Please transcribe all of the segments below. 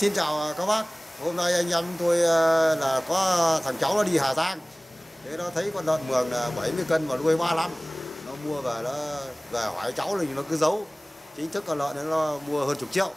Xin chào à, các bác. Hôm nay anh em tôi à, là có thằng cháu nó đi Hà Giang. Thế nó thấy con lợn mường là 70 cân mà nuôi 35. Nó mua về, nó về hỏi cháu thì nó cứ giấu. Chính thức con lợn nó mua hơn chục triệu.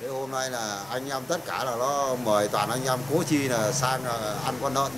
Thế hôm nay là anh em tất cả là nó mời toàn anh em cố chi là sang à, ăn con lợn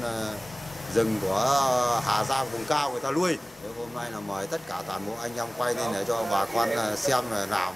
rừng của Hà Giang vùng cao người ta nuôi. Thế hôm nay là mời tất cả toàn bộ anh em quay lên để cho bà con xem làm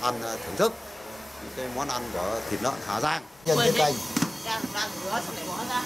ăn thưởng thức cái món ăn của thịt lợn Hà Giang. Nhân cái canh. Đang đang rửa xong lại bỏ ra.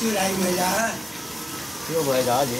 chưa đầy 10 giờ Chưa về giờ gì?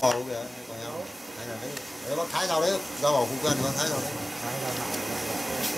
Ồ kìa, còn nhau. Đây là đấy. Đấy bác thái rau đấy, rau vào khu cân bác thái rau đấy. Thái rau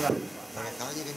Thái cái cái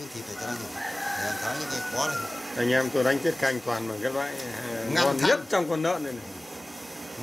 anh em tôi đánh tiết canh toàn bằng cái loại ờ, ngon nhất trong con lợn này, này.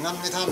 Ngăn với than.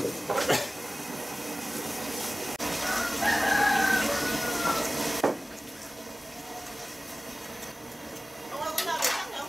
Ông ơi, có rau để chắc không?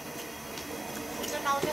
Để cho nâu chứ.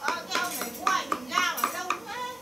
Ờ, cái ông này ngoài mình ra mà đâu thế?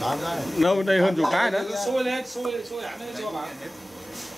Đó cái. Đâu đây hơn chục cái nữa. Sôi lên sôi sôi hẳn lên cho bạn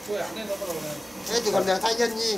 sôi hẳn lên nó bắt đầu này Thế thì còn để thay nhân gì?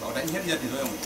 Nó đánh hết nhiệt thì thôi không?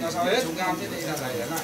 là sao hết? chúng cam thế này là đẩy lại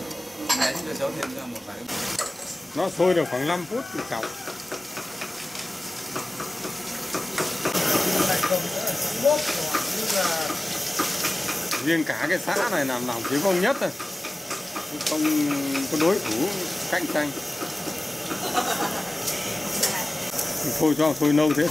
Đánh cho cháu thêm ra một vài nó sôi được khoảng 5 phút thì chảo riêng cả cái xã này làm làm thiếu công nhất thôi. Không có đối thủ cạnh tranh thôi, cho thôi nâu thế.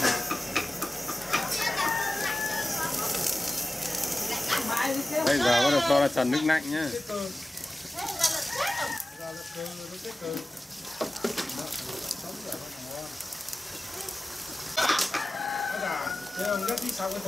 Bây giờ bắt đầu cho ra trần nước lạnh nhá. Thế ông đi sau cái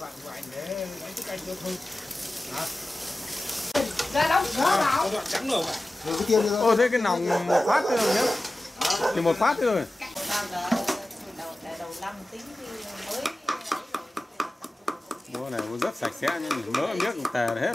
bạn của anh để lấy cái canh cho thôi Ra đâu? Đoạn trắng rồi mà ô thế cái nòng một phát thôi nhá. Thì một phát thôi Đang đợi đầu để đầu năm tính thì mới Mua này mua rất sạch sẽ nhá, mỡ miếc tè hết.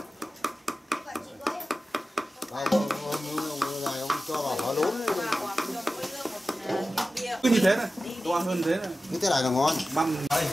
Cứ như thế này, to hơn thế này Cái thế này là ngon. Măm đây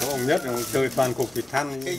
Số ông nhất là chơi toàn cục thịt than. Đấy.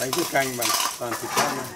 Đánh cái canh bằng toàn thịt than. này.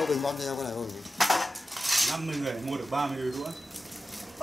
Ô, bình bom theo cái này thôi. 50 người mua được 30 đũa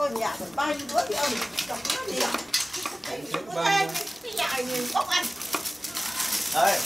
Thôi nhà còn bao nhiêu đứa thì ông chọc nó liền. Có thêm cái nhà mình bốc ăn. Đây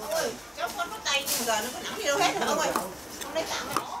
Ông ơi, cháu con có tay nhưng giờ nó có nắng gì đâu hết hả ông ơi? Không lấy tạm nó.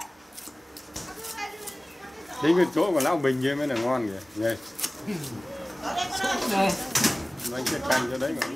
Đến cái chỗ của lão Bình kia mới là ngon kìa. Ở đây con ơi. đánh cái canh cho đấy mà.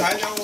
Thái nhau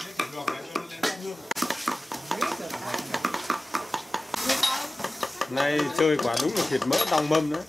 cái thịt luộc này cho nó lên trong hương Nay chơi quả đúng là thịt mỡ đong mâm đấy.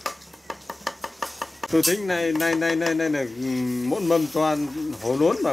Tôi tính nay nay nay nay nay là ừ, mỗi mâm toàn hổ lốn mà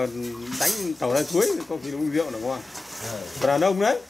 đánh tàu ra chuối có khi uống rượu là ngon. Đàn ông đấy.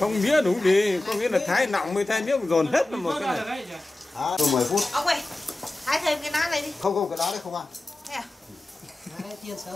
Không biết đúng gì, có nghĩa là thái nọng mới thái nước dồn hết là một cái này. À, rồi 10 phút. Ông ơi, thái thêm cái lá này đi. Không không cái đó đấy không ăn. Thế à?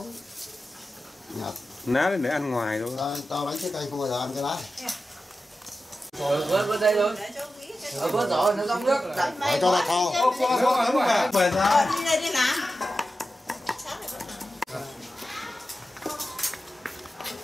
Nhà, Ná đấy để ăn ngoài thôi. tao, tao đánh cái canh không bao giờ ăn cái lá. Vớt vớt đây thôi. Để cho nghĩ cái Ờ, vớt rồi, nó trong nước. Phải cho nó bỏ đi. Về Ờ, đây làm.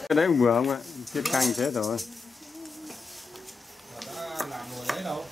Cái đấy vừa không ạ? Tiết canh thế rồi. làm ngồi đấy đâu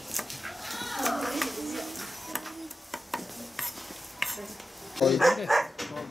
Đây,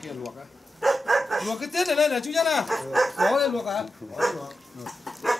kia luộc á luộc cái tiết này lên này chú nhất à. Có đây luộc à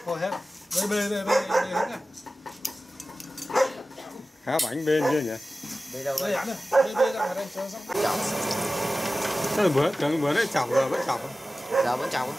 có hết. Bê bê bê bê bê hết nè khá bánh bên chưa nhỉ? Đi đâu đây bê bê ra đây cho xong. Là bữa tưởng bữa đấy chọc rồi vẫn chọc Giờ vẫn chồng.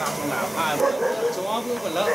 làm làm ai chó cũng phải lợn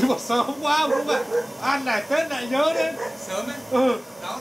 nhưng mà sớm quá không ạ ăn này tết này nhớ đến. Sớm ấy. ừ. Đó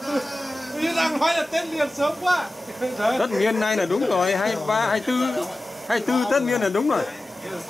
như đang nói là tết liền sớm quá. Tất niên này là đúng rồi hai ba hai tư hai tư tất niên là đúng rồi.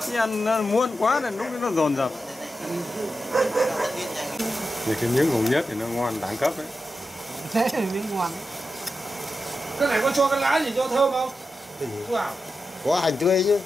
Chứ ăn muộn quá là lúc nó dồn dập. Thì cái miếng hồng nhất thì nó ngon đẳng cấp đấy. Thế miếng ngon. cái này có cho cái lá gì cho thơm không? Bảo có hành tươi chứ.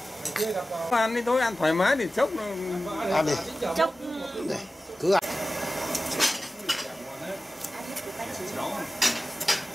Ăn đi thôi ăn thoải mái thì chốc nó Ăn đi. chốc. Cứ ăn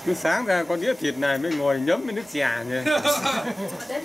cứ sáng ra con đĩa thịt này mới ngồi nhấm với nước chè nhỉ. Đến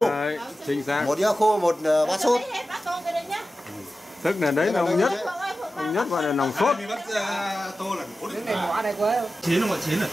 Đấy, chính xác. Một đĩa khô một ờ, bát sốt. hết bát tô cái đấy nhá. Tức là đấy là ông nhất. ông nhất gọi là nòng sốt. À, quá. Chín không? Chín rồi.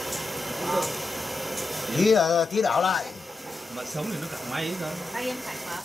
tí là tí đảo lại. Mà sống thì nó cả máy ấy cơ. tay em sạch mà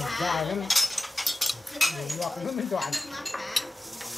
thả Dài lắm. Toàn.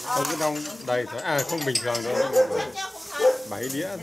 không cứ đông đầy thôi à không bình thường đâu bảy đĩa thôi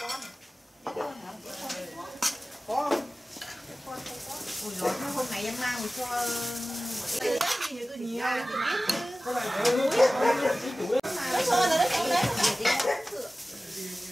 có không? Có. Dồi, hôm nay em mang cho gì thì tôi nhiều thì biết chứ nó xôi rồi nó chạy đấy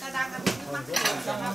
ta đang ăn cái mắt ta đang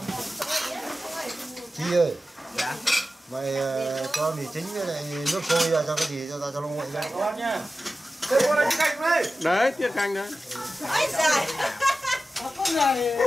chi ơi. Mày ờ, cho mì chính với lại nước sôi ra cho cái gì cho ta cho nó nguội ra. Đấy tiết canh đấy. Ôi trời con này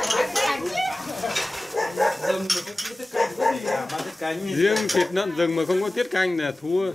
Dầm rồi cái cái tiết canh có gì à? Ba tiết canh. riêng thịt lợn rừng mà không có tiết canh là thua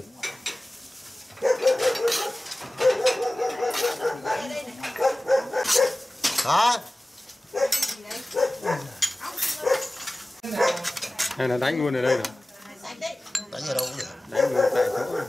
hả? Hay là đánh luôn ở đây rồi đánh ở đâu cũng được đánh luôn tại chỗ. Này.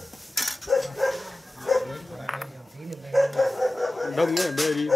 đông ấy bê đi.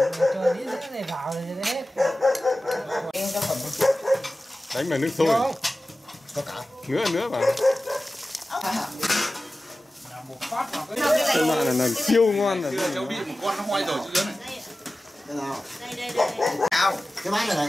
Này rồi đánh bằng nước sôi. Có cả. Nữa nữa vào phát vào cái cái loại là làm siêu ngon là Chưa cháu bị một con nó hoai rồi chứ này. Đây cái bát này này.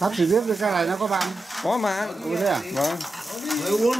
Sắp chỉ biết cái này nó có bạn. có mà. Ủa thế à? vâng.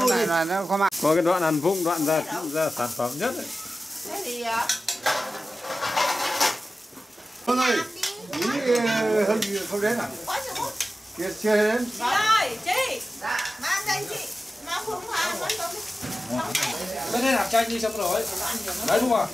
Cái này là nó có bạn. có cái đoạn ăn vụng đoạn ra ra sản phẩm nhất ấy. thế thì Vâng ơi hơn gì không đến à? Kia chưa đến. Chị. Ơi chị mang đây chị. Mang phương hoa vẫn tôm cái này làm chanh đi xong rồi đấy đúng không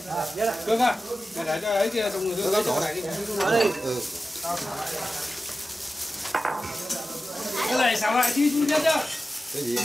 cưng à để để cho ấy kia trong người cái chỗ này đi ừ cái này xào lại chi chú nhất nhá cái gì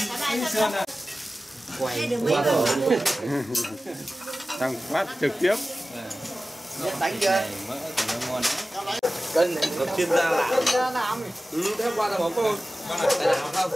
sơn này thằng phát trực tiếp Đánh chưa? Cân này. Lập chuyên gia làm. Làm. Ừ, thế hôm qua tao bảo cô. Con này làm không?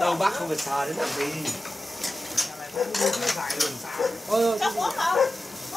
Đâu bác không phải sờ đến làm gì.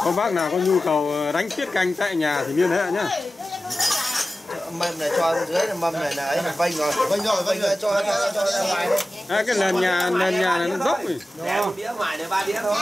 Có bác nào có nhu cầu đánh tiết canh tại nhà thì liên hệ nhá cho lại. Mâm này cho dưới là mâm này là ấy là vênh rồi. vâng rồi vâng rồi cho cho cho ra ngoài đấy. cái nền nhà nền nhà này nó dốc rồi một đĩa ngoài để ba đĩa thôi.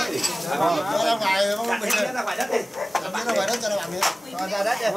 cho ra ngoài mình đĩa ra ngoài đất đi. đặt ra ngoài đất cho làm gì Cho ra đất đi.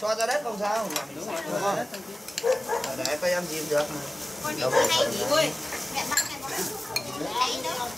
Cho ra đất không sao. Đúng rồi. Cho ra đất. Để phải em dìm được. ra đây chị ơi mẹ bắt này có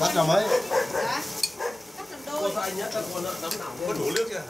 đấy nữa chồng con bắt là mấy cắt thành đôi Có đủ nước chưa?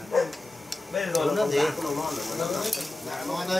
Bây giờ nước gì?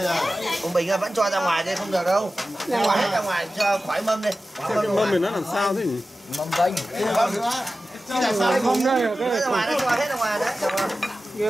à Ông Bình vẫn cho ra ngoài đây không được đâu. Ra ngoài hết ra ngoài cho khỏi mâm đi. Cái mâm này nó làm sao thế nhỉ Mâm vênh. Mâm nữa cái là sao không đây Hết ra ngoài đấy, cho hết ra ngoài đấy. Rồi.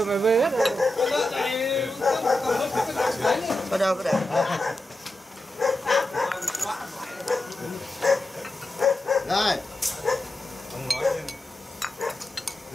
mà về hết rồi Có đâu có để. đây Ông nói thêm.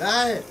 Đây.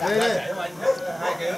Đây đây. Hai cái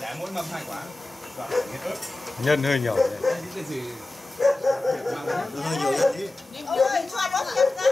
để mỗi mâm hai quả ớt nhân hơi nhỏ. Đấy. Đây, những cái gì hơi nhiều cho nó thêm ra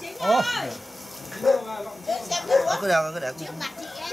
chính ơi cứ đeo cứ để trước mặt chị em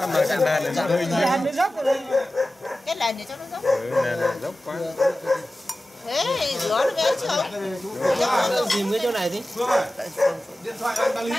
ăn mà cái này nó hơi nhiều cái này cho nó dốc. Ừ, đèn này dốc quá thế rửa nó ghê chứ không? Nó dìm cái chỗ này đi. Điện thoại anh ta lý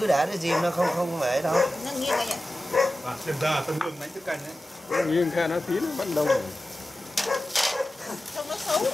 cứ để để dìm nó không không phải đâu. Nó nghiêng vậy à tiền ra tấm gương đánh thức canh đấy. Nhưng khe nó tí nó vẫn đông rồi. trông nó xấu.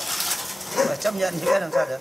Phải chấp nhận như thế làm sao được?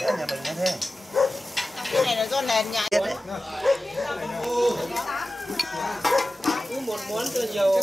Thế nhà mình nó thế. Cái này là do nền nhà. Đấy cứ một món cho nhiều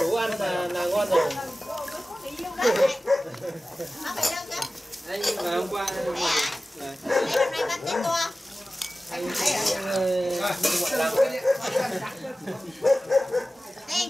đủ ăn là là ngon rồi. Nó phải đâu chứ anh mà hôm qua nay bắt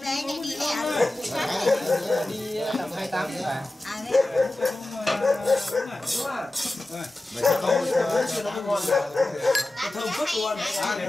cái ờ, đây đi hè đi. tầm hai tám à đấy mày sẽ không thơm phức luôn. Cái này.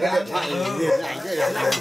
cái điện thoại này liền ảnh cái này.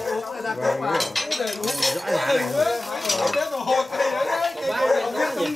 Có mùi không ngoại luôn áo nào đẹp hơn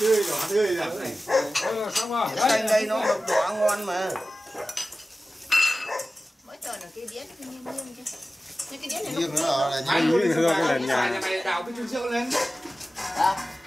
tươi đỏ tươi này đây nó độc đỏ ngon mà mỗi tuần là cái đĩa nghiêng nghiêng chứ cái đĩa này nó riêng nữa là cái nhà mày đào cái chừng rượu lên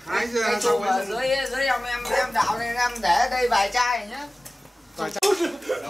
hái ra sau dưới dưới ông em em đào này em để đây vài chai nhá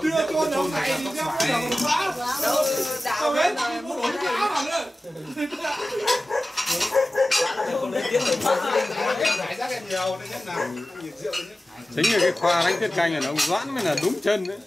đưa con nó này thì theo cái đầu phá là muốn đổi cái áo vào nữa ra chính là cái khoa đánh tiết canh này nó ông doãn mới là đúng chân đấy.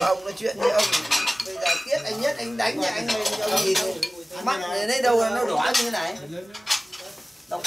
Ông nói chuyện như ông. Bây giờ tiết anh nhất anh đánh nhà anh ông nhìn mắt này đây đâu nó đỏ như thế này đỏ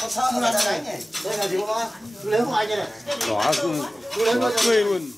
đỏ tươi luôn.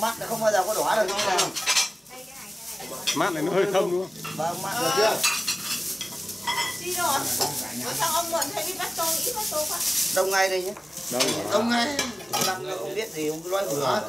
Mắt nó không bao giờ có đỏ được không nào mát này nó hơi thâm đúng không? Vâng mắt được chưa? đi rồi. Ủa sao ông mượn thêm đi bắt tô ít bắt tô quá. Đông ngay đây nhé đâu làm không biết gì không cứ nói vừa.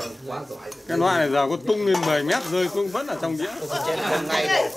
Cái loại này giờ có tung lên 10 mét rơi xuống vẫn ở trong đĩa. Trên đông ngay đây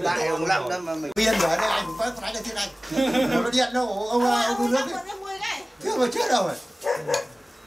lại ông lặng đó mà mình biên rồi đây anh phải phải được thế này. Nó điện đâu ông ông ông nước mượn ấy thêm 10 cái thế mà chết đâu rồi.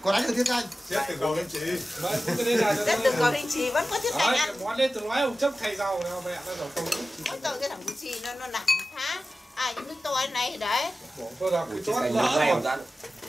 Còn đánh được thiết anh chết từ đầu đến chị. Là Đất từ cầu đình trì vẫn có thiết Đấy, ăn món lên từ nói ông chấp thay rau này mẹ nó đầu công Mỗi tội cái thằng chi nó nó nặng hả ai cũng nước tôi này thì đấy.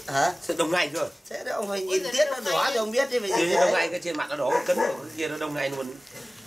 Hả? Sự đông ngày chưa thế đó ông phải nhìn tiết nó đỏ thì ông biết chứ phải như gì đông ngày cái trên mặt nó đỏ cấn rồi cái kia nó đông ngày luôn.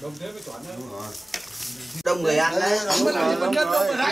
Đồng thế với chuẩn nữa đông người ăn đấy.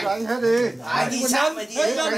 Đánh hết đi ai đi sao mà đi rồi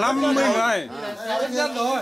50 người hết rồi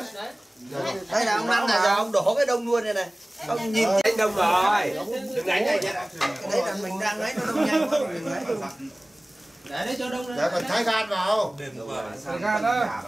đây là ông năm là giờ ông đổ cái đông luôn này này. Ông nhìn anh đông rồi. Đừng đánh này đấy là mình đang ấy nó đông nhanh quá để đấy cho đông để còn thái gan vào. Thời gian đó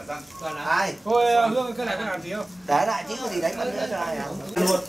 ai? Thôi hương cái này có làm gì không? Để lại chứ gì đánh nữa cho ai à? Luôn.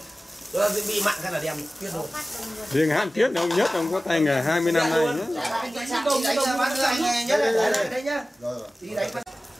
Bị mặn hay là đem biết rồi. Riêng hạn tiết ông nhất ông có tay nghề 20 năm nay nhé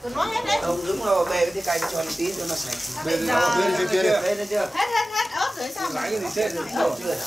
lại lại đây nhá rồi rồi rồi bề cái cày cho một tí cho nó sạch. Bên bên trên kia đi đây đây chưa hết hết hết ớt rồi sao mà? Chưa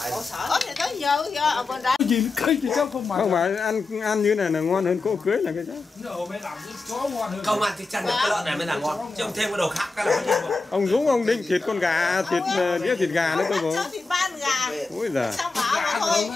thải ớt thì tới giờ giờ nhìn cây thì chắc không mà không phải ăn ăn như này là ngon hơn cỗ cưới là cái chứ. Nhờ mới làm cái chó ngon hơn. Không ăn thì chăn được cái lợn này mới là ngon. Chứ không thêm cái đồ khác cái là không được. Ông Dũng ông định thịt con gà thịt ờ, đĩa thịt gà nữa cơ bộ thì ban gà. Ui giời. Sao bảo mà thôi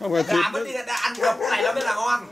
không phải thịt gà vẫn đi đã ăn gập này nó mới là ngon.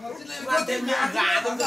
Ăn thêm nhá gà không được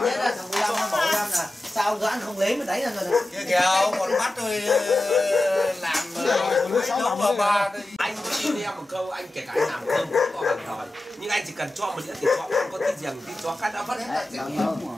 nhớ là thằng Lam nó bảo Lam là sao ông Doãn không lấy mà đánh ra rồi? Kia kìa ông còn bắt tôi ờ, làm ờ, nấu bà anh chỉ đi em một câu anh kể cả anh làm cơm cũng có hàng thời nhưng anh chỉ cần cho một đĩa thịt chó không có thịt giềng thịt chó cắt đã vất hết rồi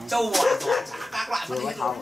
Châu bò chó, chả các loại vất hết rồi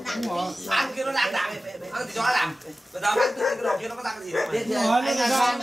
ăn kia nó đang làm ăn thịt chó nó làm rồi đó ăn cái đồ kia nó có ra cái gì đâu mà biết chưa anh ăn sao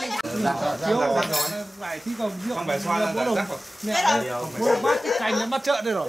thiếu lại thi công rượu không phải xoa là bố đồng rắc vào thế rồi bố đồng bắt cái cành nó bắt chợ đây rồi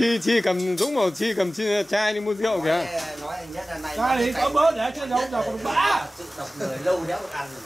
chi chi cầm Dũng bảo chi cầm chi, chai đi mua rượu kìa. Nói anh nhất là này ra thì có bớt để cho giống giờ còn bã sự độc người lâu đéo được ăn rồi.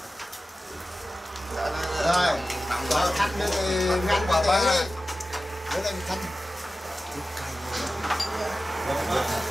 Đó thắt cái ngăn vào đấy đấy là thắt.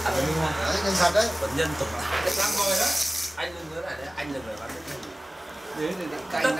Đấy nhanh thật đấy. Bệnh nhân tục anh đừng nhớ lại đấy anh đừng phải bán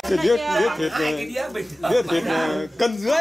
Thịt biết biết đĩa bình biết thịt ờ, cân dưới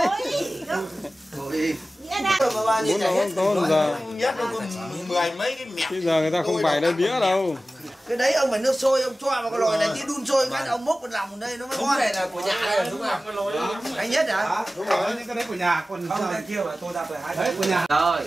Nó hết không to giờ. có mười mấy bây giờ người ta không bày ra đĩa đâu. Cái đấy ông phải nước sôi ông cho vào cái lòi này tí đun sôi cái ông múc cái lòng đây nó mới ngon. này là của nhà đây là đúng không anh nhất hả? Đúng rồi. Những cái đấy của nhà còn không cái kia mà tôi ra về hai đấy của nhà. Rồi,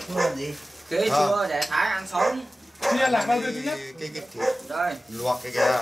kế chua để thái ăn sống. chia lạc bao nhiêu thứ nhất? Cái cái thịt Đây, luộc cái kia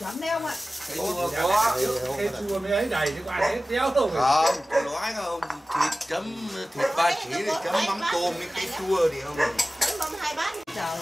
Chấm đấy ông ạ. cái chua có cái chua mới ấy đầy chứ có ai hết đéo đâu. Không tôi nói không? Thịt chấm thịt ba chỉ thì chấm mắm tôm với cái chua thì không Bánh bông hai bát. Trời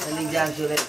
anh linh giang chưa lên?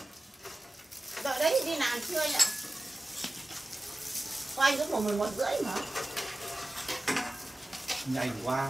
Đợi đấy đi làm chưa nhỉ? Quay cũng một mười một rưỡi mà. Nhanh quá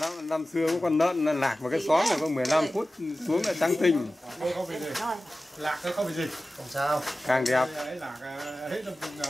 năm, năm xưa có con lợn nó lạc vào cái xóm này có 15 phút xuống là trắng tinh Rồi. lạc cái không phải gì không sao càng đẹp à, là à,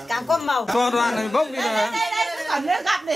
Càng có màu. cho đoạn này bốc đi Đây là đây đây, đây còn nước gắp đi.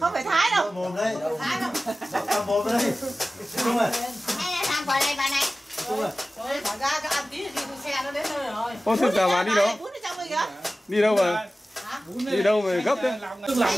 Không phải thái đâu. mồm đây Thái đâu. mồm đây đúng rồi Hay là làm quả này bà này. Rồi, bỏ ra cho ăn tí thì đi xe nó đến nơi rồi. ô giờ bà đi đâu Bún ở trong đây kìa. đi đâu mà? Đi đâu mà gấp thế? tức là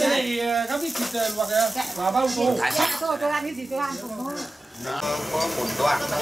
cái này à, gấp cái thịt luộc kìa và bao tô Dạ thôi tôi ăn cái gì tôi ăn không thôi. có một đoạn nó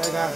đây ra.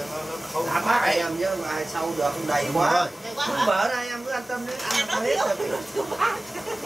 Không anh em nhớ mà ai sau được không đầy quá. không hả? mở ra em cứ an tâm đấy ăn nó hết rồi.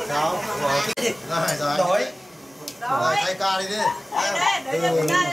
Sao rồi. Rồi đổi. Rồi thay ca đi đi. Từ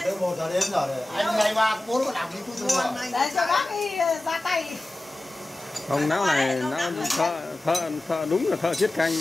từ một giờ đến giờ rồi. Anh ngày ba bốn có làm cái chút rồi. để cho bác ấy ờ, ra tay. Không não này não thợ thợ thợ đúng là thợ chiết canh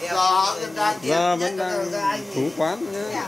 Dạ, giờ vẫn đang chủ quán nhá. à?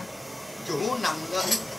chủ nằm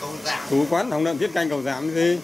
cầu giảm chủ quán không đậm chiết canh cầu giảm gì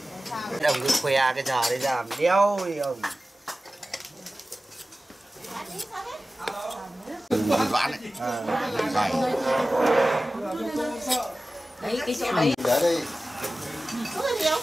đồng cứ khoe cái trò đấy làm đeo đi ông sao đấy? dài Đấy cái chỗ đấy. để đây Có gì không?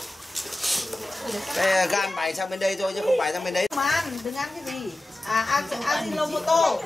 Cái gan bày sang bên đây thôi chứ không bày sang bên đấy Mà ăn, đừng ăn cái gì. À ăn ăn Ajinomoto.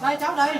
Đây cháu đây.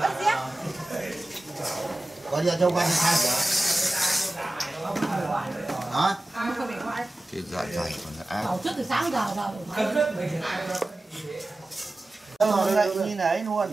Bắt giết. có gì cho quan thay hả hả thì dạ dày còn ác trước từ sáng giờ rồi. nó lại như này luôn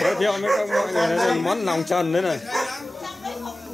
giới thiệu với các mọi người đây là món lòng trần đấy này.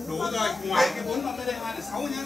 Đủ rồi ngoài cái bốn năm đây hai là sáu nhá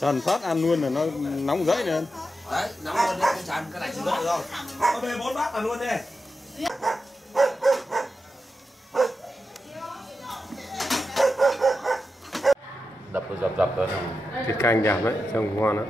trần phát ăn luôn là nó nóng rẫy nữa đấy, nóng luôn đấy không tràn cái này chỉ đợi rồi có về bốn bát là luôn đi đập dập dập rồi. Thịt canh đẹp đấy trông ngon đó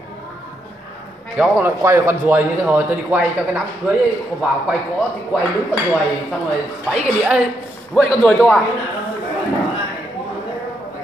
kéo con lại quay con ruồi như thế hồi tôi đi quay cho cái đám cưới ấy, vào quay cỗ thì quay đúng con ruồi xong rồi xoáy cái đĩa ấy. Vậy con ruồi cho à?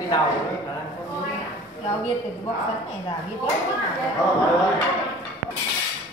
Cái đầu Cháu biết cái bóc phấn này là biết biết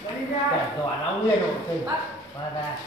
thế nào rồi nó nguyên rồi mà ra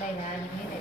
đây là như thế này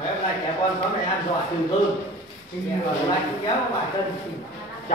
mấy hôm nay trẻ con xóm này ăn giỏi từ từ rồi lại kéo vào chân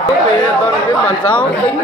Cái gì tôi cái bản sao tính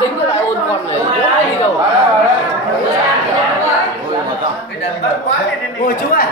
tính cái lại ôn con này. Quá đi đâu ngồi chú à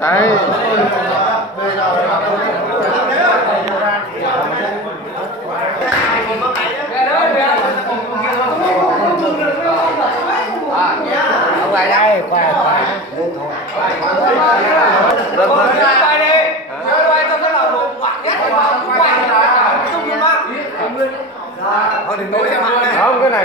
đấy ông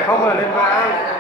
không cái này không là lên vã